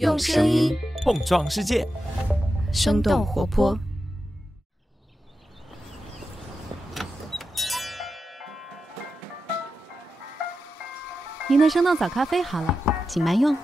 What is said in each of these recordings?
用声音碰撞世界，生动活泼。您的生动早咖啡好了，请慢用。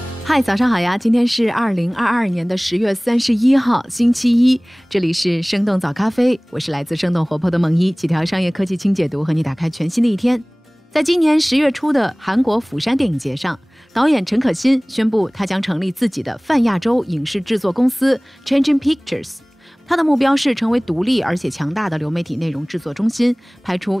嗨，早上好呀！今天是二零二二年的十月三十一号，星期一。这里是生动早咖啡，我是来自生动活泼的梦一，几条商业科技轻解读，和你打开全新的一天。在今年十月初的韩国釜山电影节上，导演陈可辛宣布，他将成立自己的泛亚洲影视制作公司 Changing Pictures。他的目标是成为独立而且强大的流媒体内容制作中心，拍出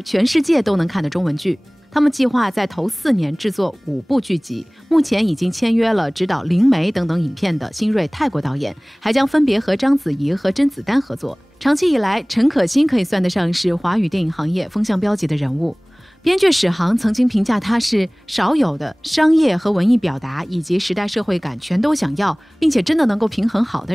全世界都能看的中文剧。他们计划在头四年制作五部剧集，目前已经签约了指导《灵媒》等等影片的新锐泰国导演，还将分别和章子怡和甄子丹合作。长期以来，陈可辛可以算得上是华语电影行业风向标级的人物。编剧史航曾经评价他是少有的商业和文艺表达以及时代社会感全都想要，并且真的能够平衡好的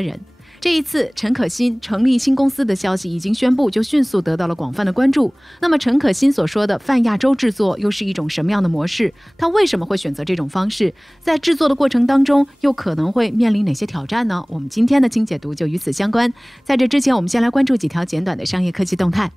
人。这一次，陈可辛成立新公司的消息已经宣布，就迅速得到了广泛的关注。那么，陈可辛所说的泛亚洲制作又是一种什么样的模式？他为什么会选择这种方式？在制作的过程当中，又可能会面临哪些挑战呢？我们今天的精解读就与此相关。在这之前，我们先来关注几条简短的商业科技动态。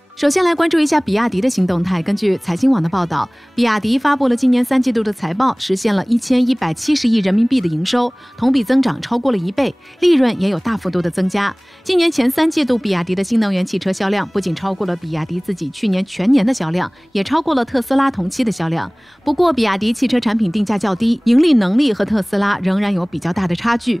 首先来关注一下比亚迪的新动态。根据财经网的报道，比亚迪发布了今年三季度的财报，实现了一千一百七十亿人民币的营收，同比增长超过了一倍，利润也有大幅度的增加。今年前三季度，比亚迪的新能源汽车销量不仅超过了比亚迪自己去年全年的销量，也超过了特斯拉同期的销量。不过，比亚迪汽车产品定价较低，盈利能力和特斯拉仍然有比较大的差距。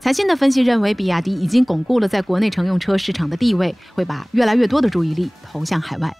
财新的分析认为，比亚迪已经巩固了在国内乘用车市场的地位，会把越来越多的注意力投向海外。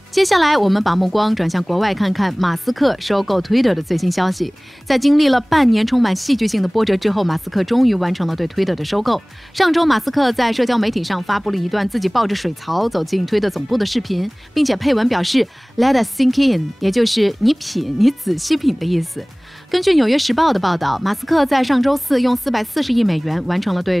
接下来，我们把目光转向国外，看看马斯克收购 Twitter 的最新消息。在经历了半年充满戏剧性的波折之后，马斯克终于完成了对 Twitter 的收购。上周，马斯克在社交媒体上发布了一段自己抱着水槽走进 Twitter 总部的视频，并且配文表示 “Let us sink in”，也就是“你品，你仔细品”的意思。根据《纽约时报》的报道，马斯克在上周四用四百四十亿美元完成了对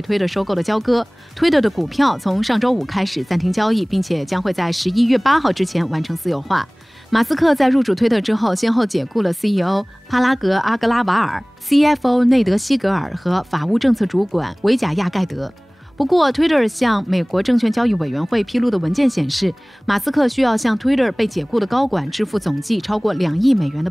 推特收购的交割。推特的股票从上周五开始暂停交易，并且将会在十一月八号之前完成私有化。马斯克在入主推特之后，先后解雇了 CEO 帕拉格阿格拉瓦尔、CFO 内德西格尔和法务政策主管维贾亚盖德。不过，Twitter 向美国证券交易委员会披露的文件显示，马斯克需要向 Twitter 被解雇的高管支付总计超过两亿美元的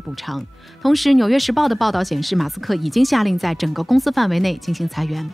补偿。同时，《纽约时报》的报道显示，马斯克已经下令在整个公司范围内进行裁员。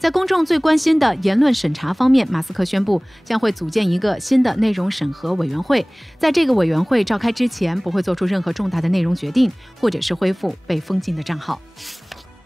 在公众最关心的言论审查方面，马斯克宣布将会组建一个新的内容审核委员会，在这个委员会召开之前，不会做出任何重大的内容决定，或者是恢复被封禁的账号。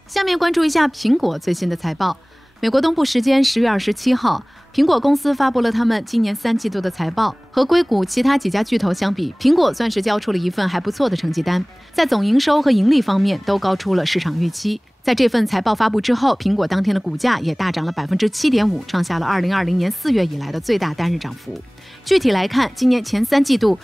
下面关注一下苹果最新的财报。美国东部时间十月二十七号，苹果公司发布了他们今年三季度的财报。和硅谷其他几家巨头相比，苹果算是交出了一份还不错的成绩单，在总营收和盈利方面都高出了市场预期。在这份财报发布之后，苹果当天的股价也大涨了百分之七点五，创下了二零二零年四月以来的最大单日涨幅。具体来看，今年前三季度，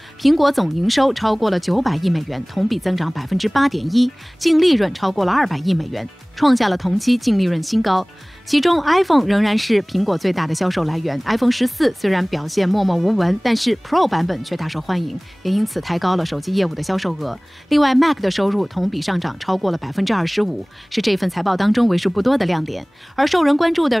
苹果总营收超过了九百亿美元，同比增长百分之八点一，净利润超过了二百亿美元，创下了同期净利润新高。其中，iPhone 仍然是苹果最大的销售来源。iPhone 十四虽然表现默默无闻，但是 Pro 版本却大受欢迎，也因此抬高了手机业务的销售额。另外，Mac 的收入同比上涨超过了百分之二十五，是这份财报当中为数不多的亮点。而受人关注的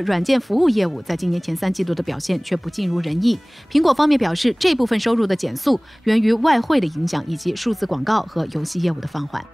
软件服务业务，在今年前三季度的表现却不尽如人意。苹果方面表示，这部分收入的减速源于外汇的影响，以及数字广告和游戏业务的放缓。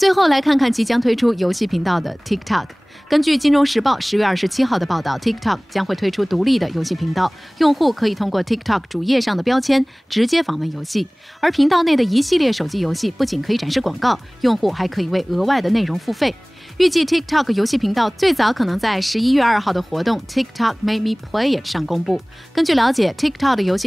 最后来看看即将推出游戏频道的 TikTok。根据《金融时报》十月二十七号的报道，TikTok 将会推出独立的游戏频道，用户可以通过 TikTok 主页上的标签直接访问游戏。而频道内的一系列手机游戏不仅可以展示广告，用户还可以为额外的内容付费。预计 TikTok 游戏频道最早可能在十一月二号的活动 TikTok Made Me Play It 上公布。根据了解，TikTok 的游戏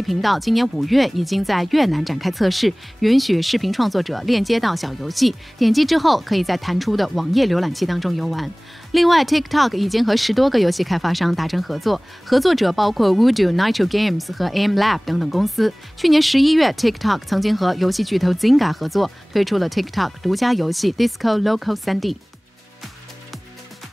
频道今年五月已经在越南展开测试，允许视频创作者链接到小游戏，点击之后可以在弹出的网页浏览器当中游玩。另外，TikTok 已经和十多个游戏开发商达成合作，合作者包括 Voodoo、Nitro Games 和 Aim Lab 等等公司。去年十一月，TikTok 曾经和游戏巨头 Zynga 合作，推出了 TikTok 独家游戏 Disco Local 3D。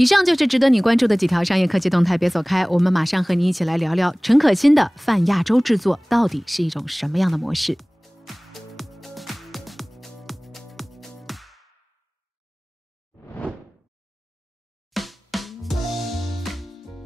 以上就是值得你关注的几条商业科技动态，别走开，我们马上和你一起来聊聊陈可辛的泛亚洲制作到底是一种什么样的模式。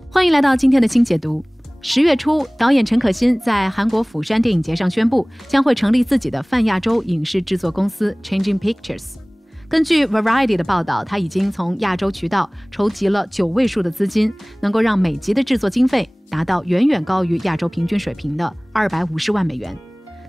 欢迎来到今天的新解读。十月初，导演陈可辛在韩国釜山电影节上宣布，将会成立自己的泛亚洲影视制作公司 Changing Pictures。根据 Variety 的报道，他已经从亚洲渠道筹集了九位数的资金，能够让每集的制作经费达到远远高于亚洲平均水平的二百五十万美元。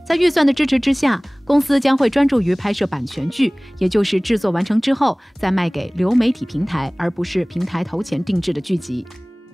在预算的支持之下，公司将会专注于拍摄版权剧，也就是制作完成之后再卖给流媒体平台，而不是平台投钱定制的剧集。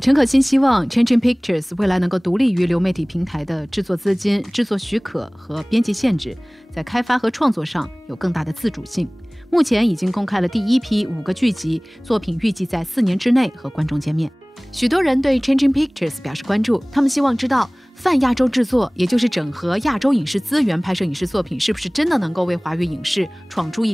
陈可辛希望 Changing Pictures 未来能够独立于流媒体平台的制作资金、制作许可和编辑限制，在开发和创作上有更大的自主性。目前已经公开了第一批五个剧集作品，预计在四年之内和观众见面。许多人对 Changing Pictures 表示关注，他们希望知道泛亚洲制作，也就是整合亚洲影视资源拍摄影视作品，是不是真的能够为华语影视闯出一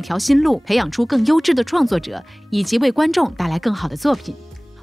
条新路，培养出更优质的创作者，以及为观众带来更好的作品。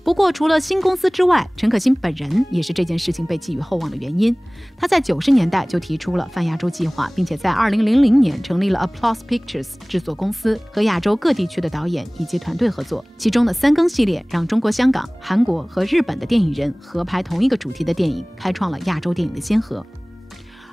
不过，除了新公司之外，陈可辛本人也是这件事情被寄予厚望的原因。他在九十年代就提出了泛亚洲计划，并且在二零零零年成立了 Applause Pictures 制作公司，和亚洲各地区的导演以及团队合作。其中的三更系列让中国香港、韩国和日本的电影人合拍同一个主题的电影，开创了亚洲电影的先河。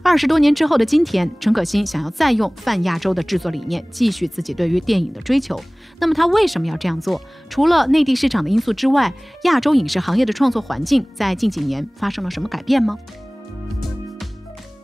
二十多年之后的今天，陈可辛想要再用泛亚洲的制作理念继续自己对于电影的追求。那么他为什么要这样做？除了内地市场的因素之外，亚洲影视行业的创作环境在近几年发生了什么改变吗？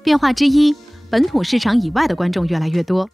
变化之一，本土市场以外的观众越来越多。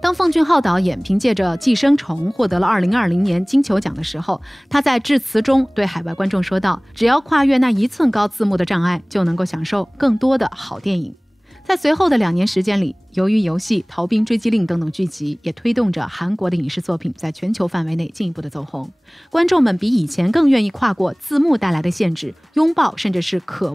当奉俊昊导演凭借着《寄生虫》获得了2020年金球奖的时候，他在致辞中对海外观众说道：“只要跨越那一寸高字幕的障碍，就能够享受更多的好电影。”在随后的两年时间里，由于游戏、逃兵追击令等等剧集，也推动着韩国的影视作品在全球范围内进一步的走红。观众们比以前更愿意跨过字幕带来的限制，拥抱甚至是渴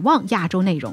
望亚洲内容。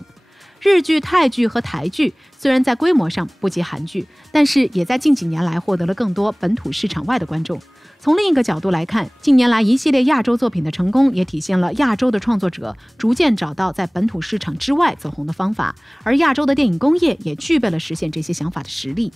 日剧、泰剧和台剧虽然在规模上不及韩剧，但是也在近几年来获得了更多本土市场外的观众。从另一个角度来看，近年来一系列亚洲作品的成功，也体现了亚洲的创作者逐渐找到在本土市场之外走红的方法，而亚洲的电影工业也具备了实现这些想法的实力。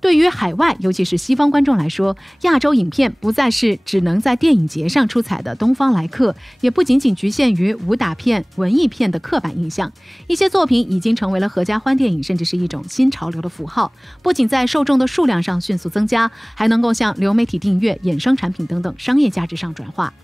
对于海外，尤其是西方观众来说，亚洲影片不再是只能在电影节上出彩的东方来客，也不仅仅局限于武打片、文艺片的刻板印象。一些作品已经成为了合家欢电影，甚至是一种新潮流的符号。不仅在受众的数量上迅速增加，还能够向流媒体订阅、衍生产品等等商业价值上转化。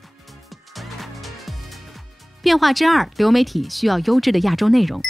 变化之二，流媒体需要优质的亚洲内容。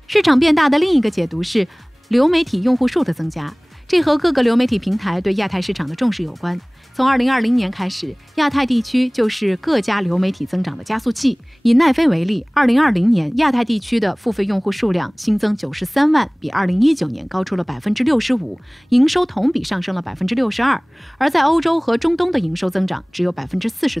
市场变大的另一个解读是流媒体用户数的增加。这和各个流媒体平台对亚太市场的重视有关。从二零二零年开始，亚太地区就是各家流媒体增长的加速器。以奈飞为例，二零二零年亚太地区的付费用户数量新增九十三万，比二零一九年高出了百分之六十五，营收同比上升了百分之六十二。而在欧洲和中东的营收增长只有百分之四十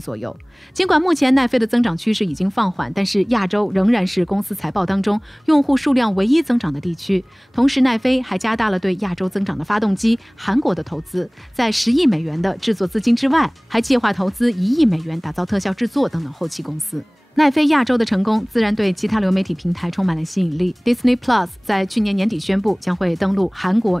左右。尽管目前奈飞的增长趋势已经放缓，但是亚洲仍然是公司财报当中用户数量唯一增长的地区。同时，奈飞还加大了对亚洲增长的发动机——韩国的投资，在十亿美元的制作。资金之外，还计划投资一亿美元打造特效制作等等后期公司。奈飞亚洲的成功自然对其他流媒体平台充满了吸引力。Disney Plus 在去年年底宣布将会登陆韩国、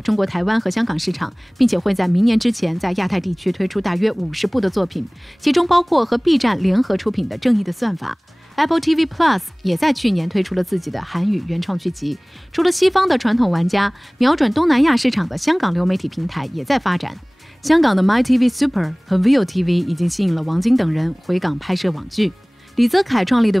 中国台湾和香港市场，并且会在明年之前在亚太地区推出大约五十部的作品，其中包括和 B 站联合出品的《正义的算法》。Apple TV Plus 也在去年推出了自己的韩语原创剧集。除了西方的传统玩家，瞄准东南亚市场的香港流媒体平台也在发展。香港的 MyTV Super 和 ViuTV 已经吸引了王晶等人回港拍摄网剧。李泽楷创立的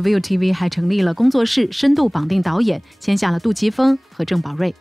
ViuTV 还成立了工作室，深度绑定导演，签下了杜琪峰和郑宝瑞。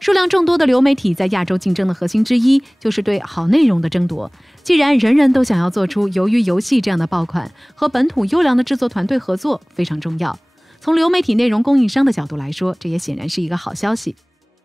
数量众多的流媒体在亚洲竞争的核心之一，就是对好内容的争夺。既然人人都想要做出鱿鱼游戏这样的爆款，和本土优良的制作团队合作非常重要。从流媒体内容供应商的角度来说，这也显然是一个好消息。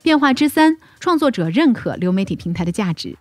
变化之三，创作者认可流媒体平台的价值。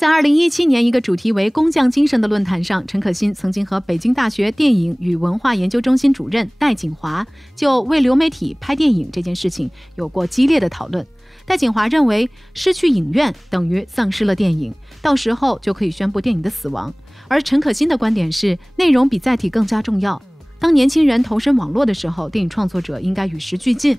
在二零一七年一个主题为“工匠精神”的论坛上，陈可辛曾经和北京大学电影与文化研究中心主任戴锦华就为流媒体拍电影这件事情有过激烈的讨论。戴锦华认为，失去影院等于丧失了电影，到时候就可以宣布电影的死亡。而陈可辛的观点是，内容比载体更加重要。当年轻人投身网络的时候，电影创作者应该与时俱进。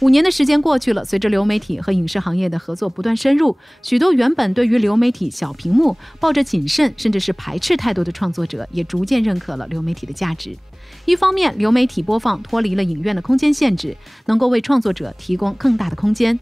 五年的时间过去了，随着流媒体和影视行业的合作不断深入，许多原本对于流媒体小屏幕抱着谨慎甚至是排斥态度的创作者，也逐渐认可了流媒体的价值。一方面，流媒体播放脱离了影院的空间限制，能够为创作者提供更大的空间。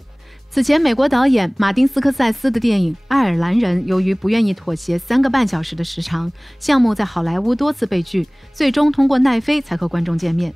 此前，美国导演马丁斯科塞斯的电影《爱尔兰人》由于不愿意妥协三个半小时的时长，项目在好莱坞多次被拒，最终通过奈飞才和观众见面。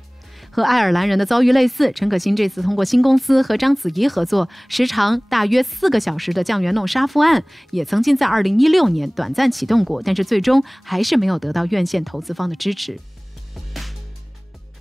和爱尔兰人的遭遇类似，陈可辛这次通过新公司和章子怡合作，时长大约四个小时的《降元弄杀夫案》也曾经在2016年短暂启动过，但是最终还是没有得到院线投资方的支持。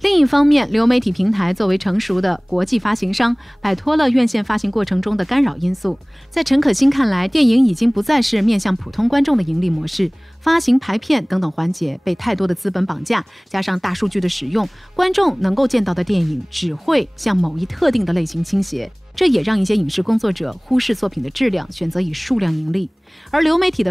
另一方面，流媒体平台作为成熟的国际发行商，摆脱了院线发行过程中的干扰因素。在陈可辛看来，电影已经不再是面向普通观众的盈利模式，发行、排片等等环节被太多的资本绑架，加上大数据的使用，观众能够见到的电影只会向某一特定的类型倾斜。这也让一些影视工作者忽视作品的质量，选择以数量盈利。而流媒体的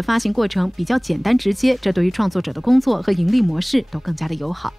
发行过程比较简单直接，这对于创作者的工作和盈利模式都更加的友好。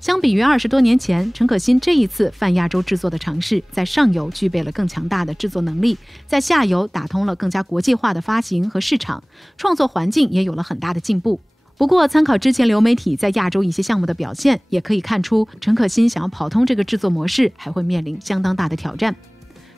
相比于二十多年前，陈可辛这一次泛亚洲制作的尝试，在上游具备了更强大的制作能力，在下游打通了更加国际化的发行和市场，创作环境也有了很大的进步。不过，参考之前流媒体在亚洲一些项目的表现，也可以看出，陈可辛想要跑通这个制作模式，还会面临相当大的挑战。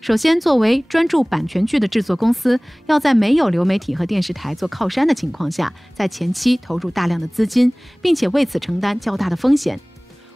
首先，作为专注版权剧的制作公司，要在没有流媒体和电视台做靠山的情况下，在前期投入大量的资金，并且为此承担较大的风险。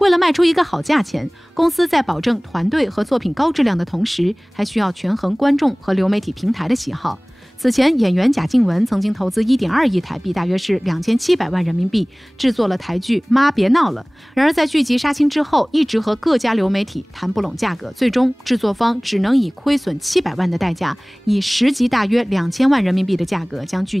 为了卖出一个好价钱，公司在保证团队和作品高质量的同时，还需要权衡观众和流媒体平台的喜好。此前，演员贾静雯曾经投资一点二亿台币，大约是两千七百万人民币，制作了台剧《妈别闹了》。然而，在剧集杀青之后，一直和各家流媒体谈不拢价格，最终制作方只能以亏损七百万的代价，以十集大约两千万人民币的价格将剧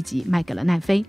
集卖给了奈飞。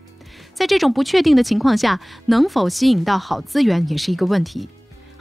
在这种不确定的情况下，能否吸引到好资源也是一个问题。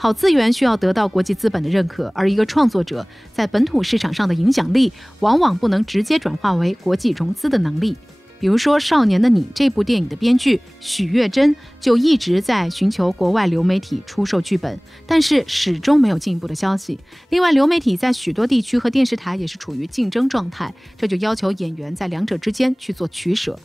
好资源需要得到国际资本的认可，而一个创作者在本土市场上的影响力，往往不能直接转化为国际融资的能力。比如说，《少年的你》这部电影的编剧许月珍就一直在寻求国外流媒体出售剧本，但是始终没有进一步的消息。另外，流媒体在许多地区和电视台也是处于竞争状态，这就要求演员在两者之间去做取舍。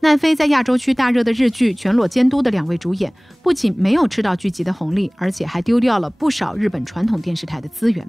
奈飞在亚洲区大热的日剧《全裸监督》的两位主演，不仅没有吃到剧集的红利，而且还丢掉了不少日本传统电视台的资源。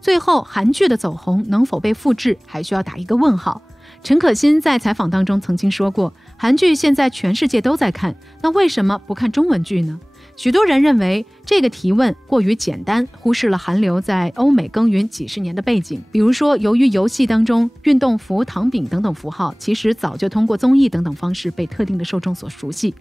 最后，韩剧的走红能否被复制，还需要打一个问号。陈可辛在采访当中曾经说过，韩剧现在全世界都在看，那为什么不看中文剧呢？许多人认为这个提问过于简单，忽视了韩流在欧美耕耘几十年的背景。比如说，由于游戏当中运动服、糖饼等等符号，其实早就通过综艺等等方式被特定的受众所熟悉。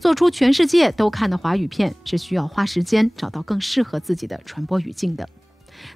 做出全世界都看的华语片，是需要花时间找到更适合自己的传播语境的。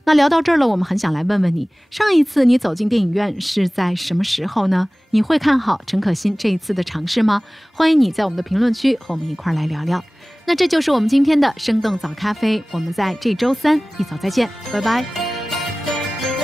那聊到这儿了，我们很想来问问你，上一次你走进电影院是在什么时候呢？你会看好陈可辛这一次的尝试吗？欢迎你在我们的评论区和我们一块儿来聊聊。那这就是我们今天的生动早咖啡，我们在这周三一早再见，拜拜。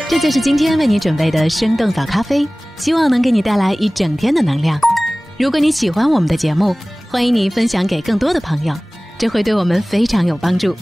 这就是今天为你准备的生动早咖啡，希望能给你带来一整天的能量。如果你喜欢我们的节目，欢迎你分享给更多的朋友，这会对我们非常有帮助。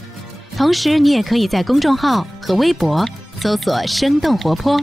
同时，你也可以在公众号和微博搜索“生动活泼”，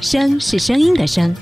声是声音的声，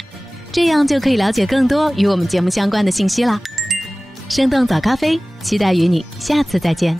这样就可以了解更多与我们节目相关的信息啦。生动早咖啡，期待与你下次再见。